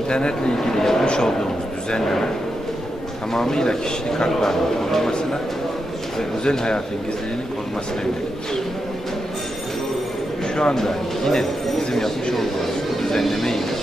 internetle ilgili yapmış olduğumuz düzenleme tamamıyla kişilik haklarının korunmasına ve özel hayatın gizliliğinin korunmasına yöneliktir. Şu anda yine bizim yapmış olduğumuz bu düzenleme ile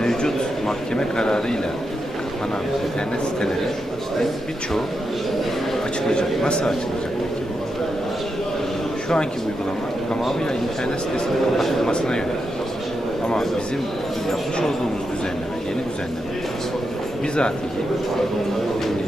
mevcut mahkeme kararıyla kapanan internet siteleri birçoğu açılacak. Nasıl açılacak peki? Şu anki uygulama tamamıyla internet sitesinin kapatılmasına yönelik. Ama bizim yapmış olduğumuz düzenleme, yeni düzenleme bizatihi e,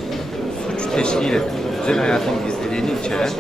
suç teşkil eden, özel hayatın gizliliğini içeren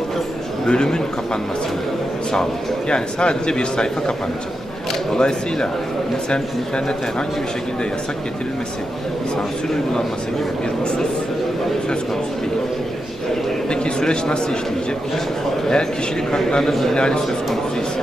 bölümün kapanmasını sağlayacak. Yani sadece bir sayfa kapanacak. Dolayısıyla internete herhangi bir şekilde yasak getirilmesi, sansür uygulanması gibi bir husus söz konusu değil. Peki süreç nasıl işleyecek? Eğer kişilik haklarının ihlali söz konusu ise,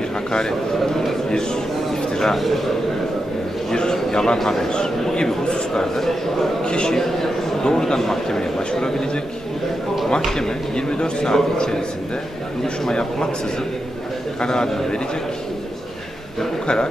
bir hakaret, bir iftira, bir yalan haber, bu gibi hususlarda kişi doğrudan mahkemeye başvurabilecek. Mahkeme 24 saat içerisinde duruşma yapmaksızın kararını verecek ve bu karar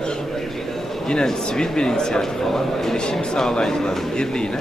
yine sivil bir inisiyatif olan Erişim Sağlayıcıları Birliği'ne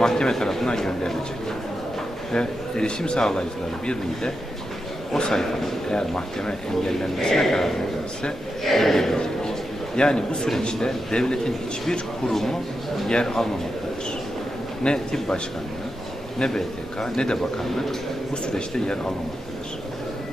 mahkeme tarafından gönderilecek. Ve Erişim Sağlayıcıları Birliği de o sayfanın eğer mahkeme engellenmesine karar verirse engelleyecek. Yani bu süreçte devletin hiçbir kurumu yer almamaktadır. Ne tip başkanlığı, ne BTK, ne de bakanlık bu süreçte yer almamaktadır.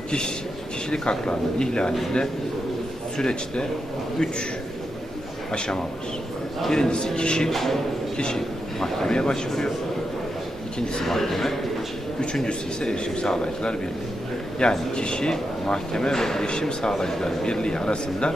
Kiş, kişilik haklarının ihlalinde süreçte üç aşama var. Birincisi kişi, kişi mahkemeye başvuruyor. İkincisi mahkeme, üçüncüsü ise erişim sağlayıcılar birliği. Yani kişi, mahkeme ve erişim sağlayıcılar birliği arasında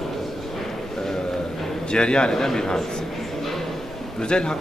cereyan eden bir hadise. Özel hak,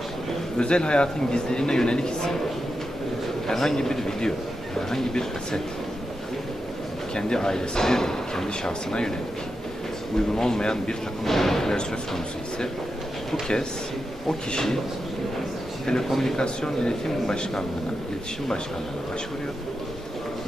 özel hayatın gizliliğine yönelik ise herhangi bir video, herhangi bir kaset, kendi ailesine kendi şahsına yönelik uygun olmayan bir takım görüntüler söz konusu ise bu kez o kişi Telekomünikasyon İletim Başkanlığı'na, İletişim Başkanlığı'na başvuruyor.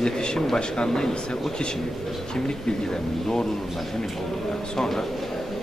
İletişim Başkanlığı ise o kişinin kimlik bilgilerinin doğruluğundan emin olduktan sonra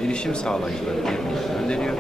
erişim sağlayıcıları birliğine gönderiyor.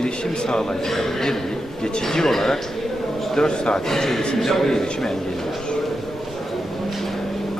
Erişim sağlayıcıları birliği geçici olarak 4 saat içerisinde bu erişimi engelliyor.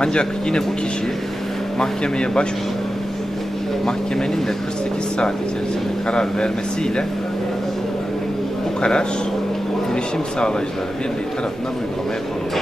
Ancak yine bu kişi mahkemeye başvurup mahkemenin de 48 saat içerisinde karar vermesiyle bu karar erişim sağlayıcıları birliği tarafından uygulamaya konulur.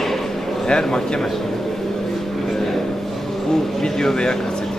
Eğer mahkeme e, bu video veya kaseti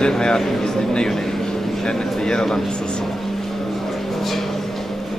özel hayatın gizliliğine yönelik internette yer alan hususun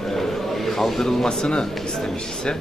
e, kaldırılmasını istemiş ise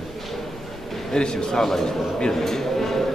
erişim sağlayıcıları birliği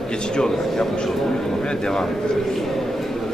geçici olarak yapmış olduğu uygulamaya devam edecek.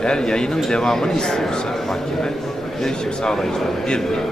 Eğer yayının devamını istiyorsa mahkeme erişim sağlayıcıları birliği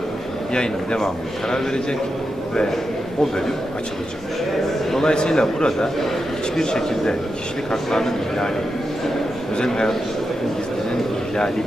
yayının devamını karar verecek ve o bölüm açılacak. Dolayısıyla burada hiçbir şekilde kişilik haklarının ihlali, özel hayatın gizliliğinin ihlali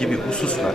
gibi hususlar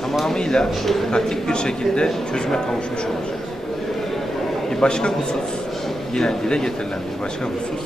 tamamıyla pratik bir şekilde çözüme kavuşmuş olacak. Bir başka husus, yine dile getirilen bir başka husus,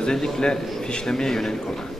özellikle fişlemeye yönelik olarak.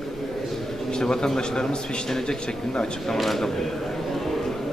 İşte vatandaşlarımız fişlenecek şeklinde açıklamalarda bulunuyor.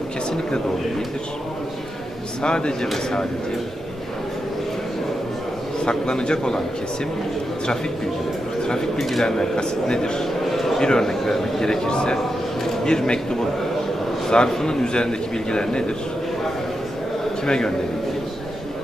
Bu kesinlikle doğru değildir. Sadece ve sadece saklanacak olan kesim trafik bilgileri. Trafik bilgilerinden kasıt nedir? Bir örnek vermek gerekirse bir mektubun zarfının üzerindeki bilgiler nedir? Kime gönderildi?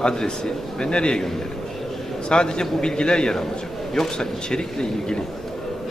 Adresi ve nereye gönderildi? Sadece bu bilgiler yer alacak. Yoksa içerikle ilgili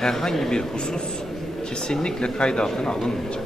herhangi bir husus kesinlikle kayıt altına alınmayacak.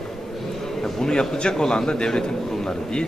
Ve bunu yapacak olan da devletin kurumları değil,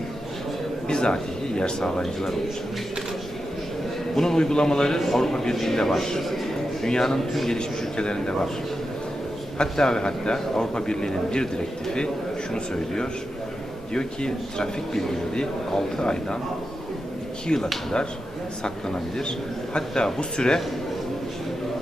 bizatihi yer sağlayıcılar olacak. Bunun uygulamaları Avrupa Birliği'nde var. Dünyanın tüm gelişmiş ülkelerinde var. Hatta ve hatta Avrupa Birliği'nin bir direktifi şunu söylüyor. Diyor ki trafik bilgileri 6 aydan 2 yıla kadar saklanabilir. Hatta bu süre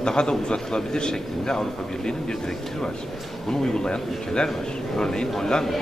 daha da uzatılabilir şeklinde Avrupa Birliği'nin bir direktifi var. Bunu uygulayan ülkeler var. Örneğin Hollanda.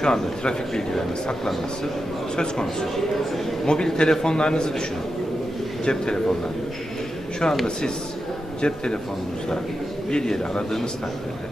Şu anda trafik bilgilerinin saklanması söz konusu. Mobil telefonlarınızı düşünün. Cep telefonlarını. Şu anda siz cep telefonunuzda bir yeri aradığınız takdirde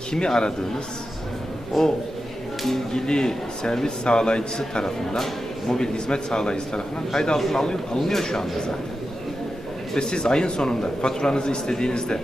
kimi aradığınız o ilgili servis sağlayıcısı tarafından, mobil hizmet sağlayıcısı tarafından kayda altına alıyor, alınıyor şu anda zaten. Ve siz ayın sonunda faturanızı istediğinizde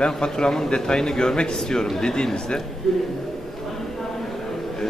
ben faturamın detayını görmek istiyorum dediğinizde e,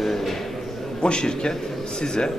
o şirket size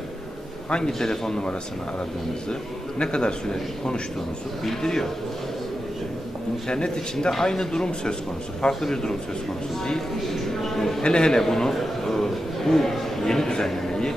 hangi telefon numarasını aradığınızı, ne kadar süre konuştuğunuzu bildiriyor. İnternet içinde aynı durum söz konusu, farklı bir durum söz konusu değil. Hele hele bunu e, bu yeni düzenlemeyi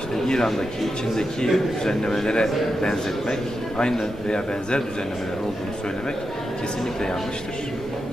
işte İran'daki içindeki düzenlemelere benzetmek, aynı veya benzer düzenlemeler olduğunu söylemek kesinlikle yanlıştır.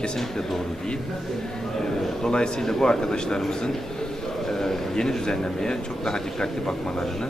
Kesinlikle doğru değil. E, Dolayısıyla bu arkadaşlarımızın e, yeni düzenlemeye çok daha dikkatli bakmalarını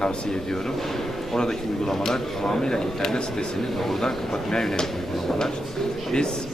tavsiye ediyorum. Oradaki uygulamalar tamamıyla internet sitesini doğrudan kapatmaya yönelik uygulamalar. Biz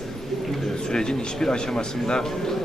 e, sürecin hiçbir aşamasında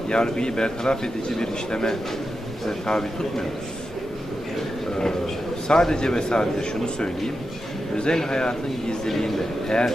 yargıyı bertaraf edici bir işleme e, tabi tutmuyoruz. E, sadece ve sadece şunu söyleyeyim, özel hayatın gizliliğinde eğer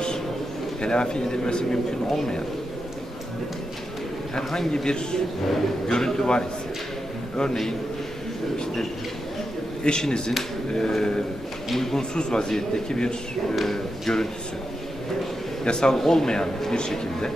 telafi edilmesi mümkün olmayan herhangi bir görüntü var ise, örneğin işte eşinizin e, uygunsuz vaziyetteki bir e, görüntüsü, yasal olmayan bir şekilde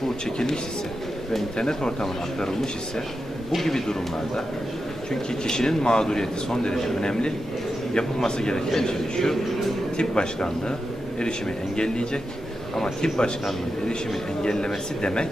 bu çekilmiş ise ve internet ortamına aktarılmış ise bu gibi durumlarda çünkü kişinin mağduriyeti son derece önemli yapılması gereken şey şu tip başkanlığı erişimi engelleyecek ama tip başkanlığının erişimi engellemesi demek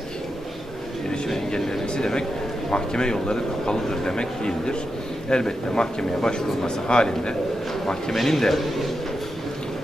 erişimi engellemesi demek mahkeme yolları kapalıdır demek değildir. Elbette mahkemeye başvurulması halinde mahkemenin de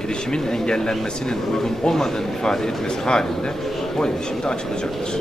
erişimin engellenmesinin uygun olmadığını ifade etmesi halinde o erişim de açılacaktır.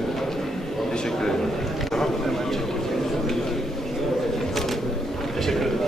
Teşekkür ederim. Teşekkür ederim.